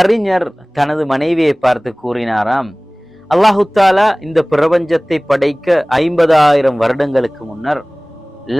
ஒரு அறிஞர் தனது மனைவியை பார்த்து கூறினாராம் அல்லாஹுத்தாலா இந்த பிரபஞ்சத்தை படைக்க ஐம்பதாயிரம் வருடங்களுக்கு முன்னர்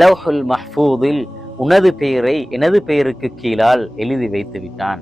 லவ்ஹுல் மஹ்பூதில் உனது பெயரை எனது பெயருக்கு கீழால் எழுதி வைத்து விட்டான்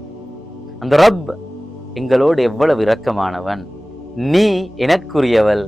அந்த ரப் எங்களோடு எவ்வளவு இரக்கமானவன். நீ எனக்குரியவள்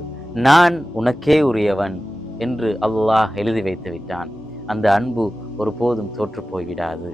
நான் உனக்கே உரியவன் என்று அல்லாஹ் எழுதி வைத்து விட்டான் அந்த அன்பு ஒருபோதும் தோற்று போய்விடாது.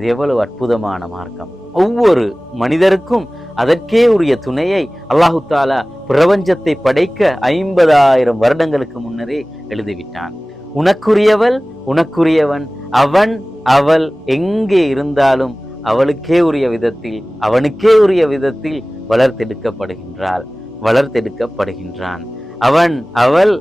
இது எவ்வளவு அற்புதமான மார்க்கம். ஒவ்வொரு மனிதருக்கும் அதற்கே உரிய துணையை அல்லாஹு தாலா பிரபஞ்சத்தை படைக்க ஐம்பதாயிரம் வருடங்களுக்கு முன்னரே எழுதிவிட்டான். உனக்குரியவள் உனக்குரியவன் அவன் அவள் எங்கே இருந்தாலும் அவளுக்கே உரிய விதத்தில் அவனுக்கே உரிய விதத்தில் வளர்த்தெடுக்கப்படுகின்றாள் வளர்த்தெடுக்கப்படுகின்றான். அவன் அவள்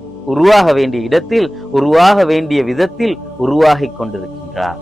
உருவாக வேண்டிய இடத்தில் உருவாக வேண்டிய விதத்தில் உருவாகிக் கொண்டிருக்கின்றார்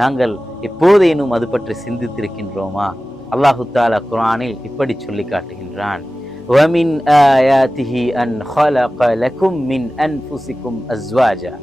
நாங்கள் எப்போதேனும் அது பற்றி சிந்தித்திருக்கின்றோமா அல்லாஹு தாலா குரானில் இப்படி சொல்லி காட்டுகின்றான் وَمِنْ آيَاتِهِ أَنْ خَلَقَ لَكُم مِّنْ أَنفُسِكُمْ أَزْوَاجًا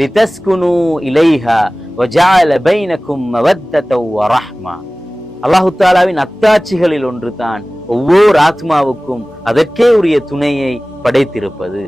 لِتَسْكُنُوا إِلَيْهَا وَجَعَلَ بَيْنَكُم مَّوَدَّةً وَرَحْمَةً அல்லாஹு தாலாவின் அத்தாட்சிகளில் ஒன்று தான் ஒவ்வொரு ஆத்மாவுக்கும் அதற்கே உரிய துணையை படைத்திருப்பது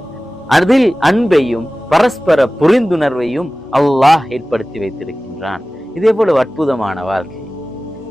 அதில் அன்பையும் பரஸ்பர புரிந்துணர்வையும் அல்லாஹ் ஏற்படுத்தி வைத்திருக்கின்றான் இதே போல அற்புதமான வாழ்க்கை.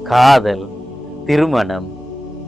காதல் திருமணம்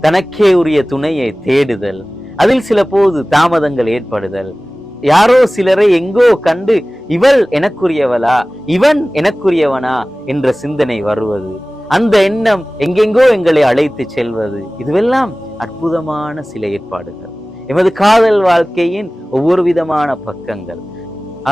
தனக்கே உரிய துணையை தேடுதல் அதில் சில போது தாமதங்கள் ஏற்படுதல். யாரோ சிலரை எங்கோ கண்டு இவள் எனக்குரியவளா? இவன் எனக்குரியவனா? என்ற சிந்தனை வருவது. அந்த எண்ணம் எங்கெங்கோ எங்களை அழைத்து செல்வது. இதுவெல்லாம் அற்புதமான சில ஏற்பாடுகள். எமது காதல் வாழ்க்கையின் ஒவ்வொரு விதமான பக்கங்கள்.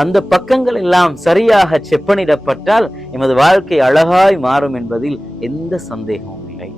அந்த பக்கங்கள் எல்லாம் சரியாக செப்பனிடப்பட்டால் எமது வாழ்க்கை அழகாய் மாறும் என்பதில் எந்த சந்தேகமும் இல்லை.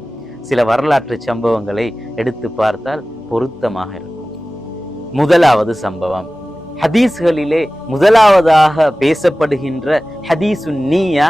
சில வரலாற்று சம்பவங்களை எடுத்து பார்த்தால் பொருத்தமாக இருக்கும். முதலாவது சம்பவம். ஹதீஸ்களிலே முதலாவதாக பேசப்படுகின்ற ஹதீசு நீயா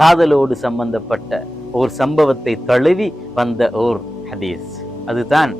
காதலோடு சம்பந்தப்பட்ட ஒரு சம்பவத்தை தழுவி வந்த ஓர் ஹதீஸ். அதுதான்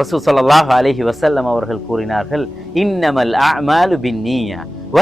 ரசூ ஸல்லல்லாஹு அலஹி வசல்லம் அவர்கள் கூறினார்கள் இன்னமல் அமாலு பின்னியா நீயா.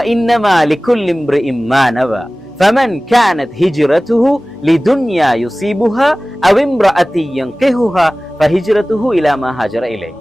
இன்னமா லிக்குல்லி இம்ரிஇம் மா நவா فمن كانت هجرته لدنيا يصيبها أو امرأة ينكحها فهجرته إلى ما هاجر إليه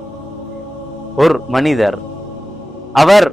ஒரு மனிதர் அவர்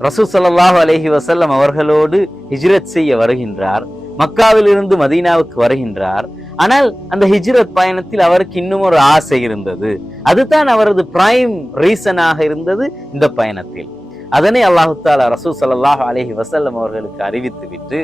ரசூ ஸல்லல்லாஹு அலைஹி வஸல்லம் அவர்களோடு ஹிஜ்ரத் செய்ய வருகின்றார் மக்காவிலிருந்து மதீனாவுக்கு வருகின்றார் ஆனால் அந்த ஹிஜ்ரத் பயணத்தில் அவருக்கு இன்னும் ஒரு ஆசை இருந்தது அதுதான் அவரது பிரைம் ரீசனாக இருந்தது இந்த பயணத்தில் அதனை அல்லாஹு ரசூ ஸல்லல்லாஹு அலஹி வசல்லம் அவர்களுக்கு அறிவித்து விட்டு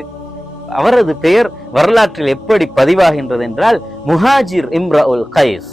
அவரது பெயர் வரலாற்றில் எப்படி பதிவாகின்றது என்றால் முஹாஜிர் இம்ரா உல் கைஸ்.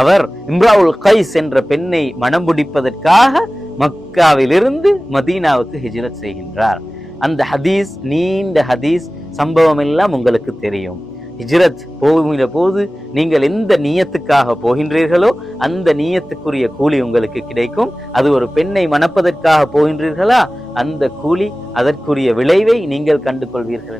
அவர் இம்ராவுல் கைஸ் என்ற பெண்ணை மனம் முடிப்பதற்காக மக்காவிலிருந்து மதீனாவுக்கு ஹிஜ்ரத் செய்கின்றார். அந்த ஹதீஸ் நீண்ட ஹதீஸ் சம்பவம் எல்லாம் உங்களுக்கு தெரியும். ஹிஜ்ரத் போகிற போது நீங்கள் எந்த நீயத்துக்காக போகின்றீர்களோ அந்த நீயத்துக்குரிய கூலி உங்களுக்கு கிடைக்கும். அது ஒரு பெண்ணை மணப்பதற்காக போகின்றீர்களா? அந்த கூலி அதற்குரிய விளைவை நீங்கள் கண்டு கொள்வீர்கள்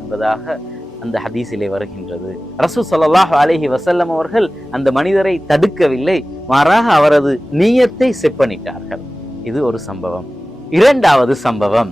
என்பதாக அந்த ஹதீஸிலே வருகின்றது. ரசூ ஸல்லல்லாஹு அலஹி வசல்லம் அவர்கள் அந்த மனிதரை தடுக்கவில்லை. மாறாக அவரது நீயத்தை செப்பனிட்டார்கள். இது ஒரு சம்பவம். இரண்டாவது சம்பவம்.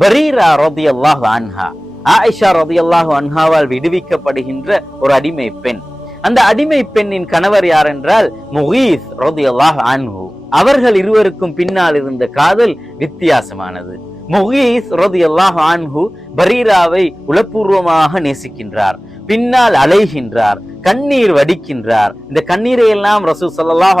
பரீரா ரோதி அல்லாஹ் ஆன்ஹா ஆயிஷா ரதியல்லாஹு அன்ஹாவால் விடுவிக்கப்படுகின்ற ஒரு அடிமை பெண். அந்த அடிமை பெண்ணின் கணவர் யார் என்றால் முகீஸ் ரதியல்லாஹ் அன்ஹு. அவர்கள் இருவருக்கும் பின்னால் இருந்த காதல் வித்தியாசமானது. முகீஸ் ரதியல்லாஹ் அன்ஹு பரீராவை உளப்பூர்வமாக நேசிக்கின்றார் பின்னால் அலைகின்றார் கண்ணீர் வடிக்கின்றார். இந்த கண்ணீரை எல்லாம் ரசூ சல்லாஹ்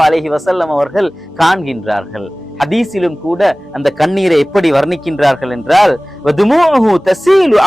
அலஹி வசல்லம் அவர்கள் காண்கின்றார்கள். ஹதீஸிலும் கூட அந்த கண்ணீரை எப்படி வர்ணிக்கின்றார்கள் என்றால் வதுமூஹு தசீலு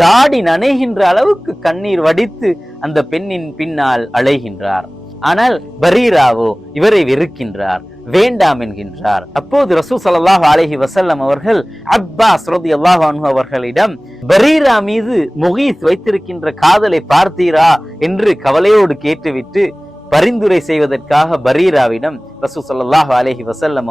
தாடி நனைகின்ற அளவுக்கு கண்ணீர் வடித்து அந்த பெண்ணின் பின்னால் அலைகின்றார். ஆனால் பரீராவோ இவரை வெறுக்கின்றார் வேண்டாம் என்கின்றார். அப்போது ரசூ சல்லாஹ் அலஹி வசல்லம் அவர்கள் அப்பாஸ் அல்லாஹ் அன்ஹு அவர்களிடம் பரீரா மீது முகீஸ் வைத்திருக்கின்ற காதலை பார்த்தீரா? என்று கவலையோடு கேட்டுவிட்டு பரிந்துரை செய்வதற்காக பரீராவிடம் ரசூ ஸல்லல்லாஹு அலஹி வசல்லம்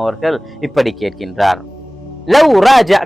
அவர்கள் இப்படி கேட்கின்றார். லவ் ராஜா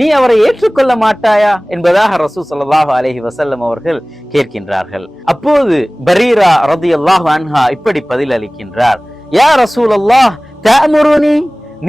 நீ அவரை ஏற்றுக்கொள்ள மாட்டாயா? என்பதாக ரசூ ஸல்லல்லாஹு அலஹி வசல்லம் அவர்கள் கேட்கின்றார்கள். அப்போது பரீரா ரதி அல்லாஹு அன்ஹா இப்படி பதில் அளிக்கின்றார் யா ரசூலல்லாஹ் தேமுருனி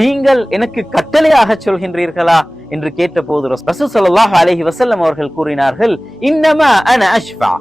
நீங்கள் எனக்கு கட்டளையாக சொல்கின்றீர்களா? என்று கேட்டபோது ரசூ ஸல்லல்லாஹு அலஹி வசல்லம் அவர்கள் கூறினார்கள் இன்னமா அன அஷ்ஃபா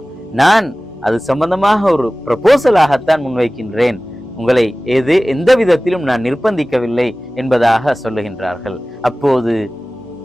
நான் அது சம்பந்தமாக ஒரு ப்ரப்போசலாகத்தான் முன்வைக்கின்றேன். உங்களை எது எந்த விதத்திலும் நான் நிர்பந்திக்கவில்லை என்பதாக சொல்லுகின்றார்கள். அப்போது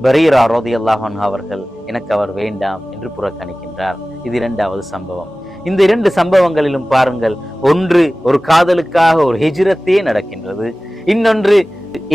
பரீரா ரோதியல்லாஹன் அவர்கள் எனக்கு அவர் வேண்டாம் என்று புறக்கணிக்கின்றார். இது இரண்டாவது சம்பவம். இந்த இரண்டு சம்பவங்களிலும் பாருங்கள் ஒன்று ஒரு காதலுக்காக ஒரு ஹிஜ்ரத்தே நடக்கின்றது. இன்னொன்று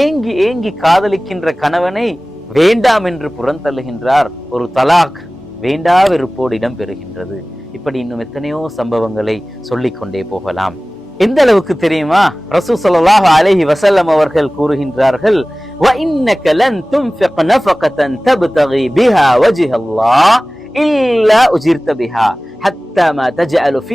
ஏங்கி ஏங்கி காதலிக்கின்ற கணவனை வேண்டாம் என்று புறந்தள்ளுகின்றார். ஒரு தலாக் வேண்டா வெறுப்போடு இடம்பெறுகின்றது. இப்படி இன்னும் எத்தனையோ சம்பவங்களை சொல்லிக் கொண்டே போகலாம். எந்த அளவுக்கு தெரியுமா? ரசூ ஸல்லல்லாஹு அலஹி வசல்லம் அவர்கள் கூறுகின்றார்கள்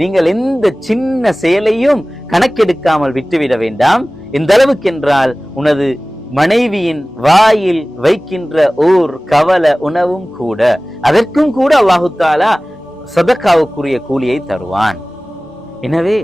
நீங்கள் எந்த சின்ன செயலையும் கணக்கெடுக்காமல் விட்டுவிட வேண்டாம். இந்த அளவுக்கு என்றால் உனது மனைவியின் வாயில் வைக்கின்ற ஓர் கவல உணவும் கூட அதற்கும் கூட அல்லாஹு தாலா சதக்காவுக்குரிய கூலியை தருவான். எனவே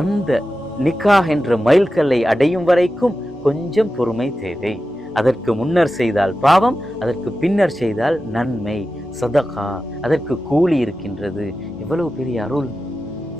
அந்த நிக்காஹ் என்ற மைல்கல்லை அடையும் வரைக்கும் கொஞ்சம் பொறுமை தேவை. அதற்கு முன்னர் செய்தால் பாவம் அதற்கு பின்னர் செய்தால் நன்மை சதகா அதற்கு கூலி இருக்கின்றது. எவ்வளவு பெரிய அருள்.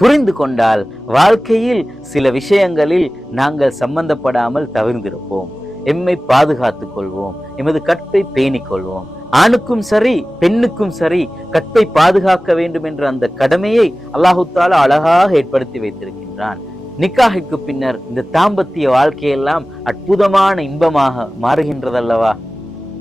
புரிந்து கொண்டால் வாழ்க்கையில் சில விஷயங்களில் நாங்கள் சம்பந்தப்படாமல் தவிர்ந்திருப்போம். எம்மை பாதுகாத்துக் கொள்வோம். எமது கற்பை பேணிக் கொள்வோம். ஆணுக்கும் சரி பெண்ணுக்கும் சரி கற்பை பாதுகாக்க வேண்டும் என்ற அந்த கடமையை அல்லாஹு தாலா அழகாக ஏற்படுத்தி வைத்திருக்கின்றான். நிக்காஹுக்கு பின்னர் இந்த தாம்பத்திய வாழ்க்கையெல்லாம் அற்புதமான இன்பமாக மாறுகின்றதல்லவா?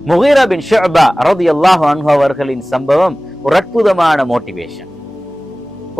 முகீரா பின் அரது அல்லாஹ் அன்ஹு அவர்களின் சம்பவம் ஒரு அற்புதமான மோட்டிவேஷன்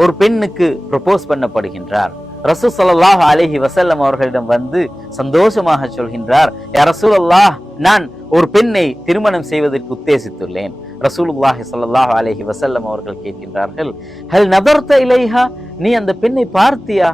ஒரு பெண்ணுக்கு ப்ரொபோஸ் பண்ணப்படுகின்றார். ரசூ ஸல்லல்லாஹு அலைஹி அவர்களிடம் வந்து சந்தோஷமாக சொல்கின்றார் ரசூலல்லாஹ் நான் ஒரு பெண்ணை திருமணம் செய்வதற்கு உத்தேசித்துள்ளேன். ரசூலுல்லாஹி சல்லாஹ் அலஹி வசல்லம் அவர்கள் கேட்கின்றார்கள் ஹல் நபர்த்த இலைஹா? நீ அந்த பெண்ணை பார்த்தியா?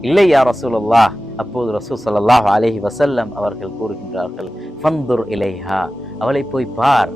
இல்லையா ரசூலுல்லாஹ். அப்போது ரசூ சல்லாஹ் அலஹி வசல்லம் அவர்கள் கூறுகின்றார்கள் ஃபந்துர் இலைஹா அவளை போய் பார்.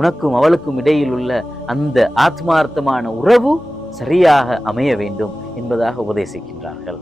உனக்கும் அவளுக்கும் இடையில் உள்ள அந்த ஆத்மார்த்தமான உறவு சரியாக அமைய வேண்டும் என்பதாக உபதேசிக்கின்றார்கள்.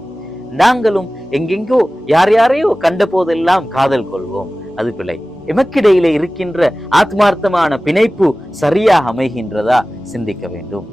நாங்களும் எங்கெங்கோ யார் யாரையோ கண்ட போதெல்லாம் காதல் கொள்வோம். அது பிழை. எமக்கிடையிலே இருக்கின்ற ஆத்மார்த்தமான பிணைப்பு சரியாக அமைகின்றதா சிந்திக்க வேண்டும்.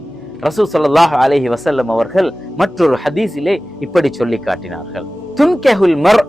ரசூ ஸல்லல்லாஹு அலஹி வசல்லம் அவர்கள் மற்றொரு ஹதீஸிலே இப்படி சொல்லி காட்டினார்கள். துன்கஹுல் மர்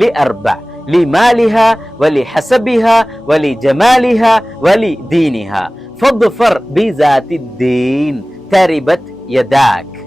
லி அர்பா லி மாலிஹா வலி ஹசபிஹா வலி ஜமாலிஹா வலி தீனிஹா. ஃபத்ஃபர் ஜாதி தீன் தரிபத் யதாக்.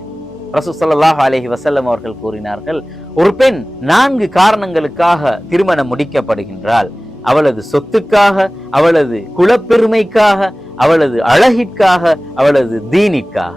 ரசூ ஸல்லல்லாஹு அலைஹி அவர்கள் கூறினார்கள் ஒரு பெண் நான்கு காரணங்களுக்காக திருமணம் முடிக்கப்படுகின்றால் அவளது சொத்துக்காக அவளது குலப்பெருமைக்காக அவளது அழகிற்காக அவளது தீனிற்காக.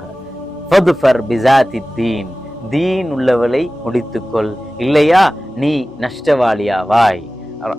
தீன். தீன் உள்ளவளை முடித்துக்கொள். இல்லையா? நீ நஷ்டவாளியாவாய்.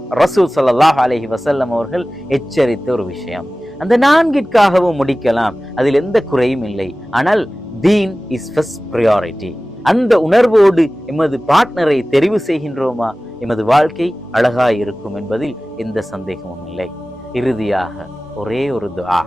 ரசூல் சல்லாஹ் அலஹி வசல்லம் அவர்கள் எச்சரித்த ஒரு விஷயம். அந்த நான்கிற்காகவும் முடிக்கலாம். அதில் எந்த குறையும் இல்லை. ஆனால் தீன் இஸ் ஃபர்ஸ்ட் ப்ரியாரிட்டி அந்த உணர்வோடு எமது பார்ட்னரை தெரிவு செய்கின்றோமா? எமது வாழ்க்கை அழகாய் இருக்கும் என்பதில் எந்த சந்தேகமும் இல்லை. இறுதியாக ஒரே ஒரு துவா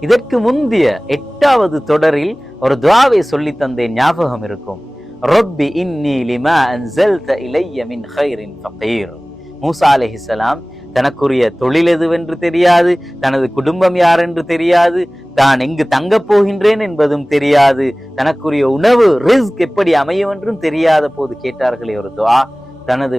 இதற்கு முந்திய எட்டாவது தொடரில் ஒரு துவாவை சொல்லி தந்தேன் ஞாபகம் இருக்கும். ரொப்பி இன்னி லிமா அன்சல்த இலைய மின் ஹைரின் ஃபகீர். மூசா அலஹிசலாம் தனக்குரிய தொழில் எதுவென்று தெரியாது தனது குடும்பம் யார் என்று தெரியாது தான் எங்கு தங்கப் போகின்றேன் என்பதும் தெரியாது தனக்குரிய உணவு ரிஸ்க் எப்படி அமையும் என்றும் தெரியாத போது கேட்டார்களே ஒரு துவா தனது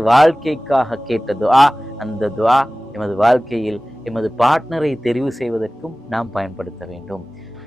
வாழ்க்கைக்காக கேட்ட துவா அந்த துவா எமது வாழ்க்கையில் எமது பார்ட்னரை தெரிவு செய்வதற்கும் நாம் பயன்படுத்த வேண்டும்.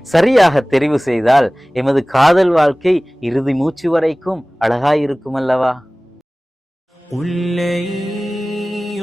சரியாக தெரிவு செய்தால் எமது காதல் வாழ்க்கை இறுதி மூச்சு வரைக்கும் அழகாயிருக்கும் அல்லவா? உள்ளே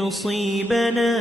يصيبنا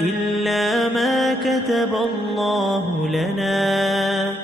إلا ما كتب الله لنا.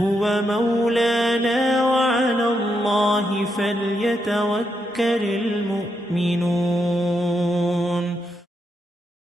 هو مولانا وعلى الله فليتوكل المؤمنون.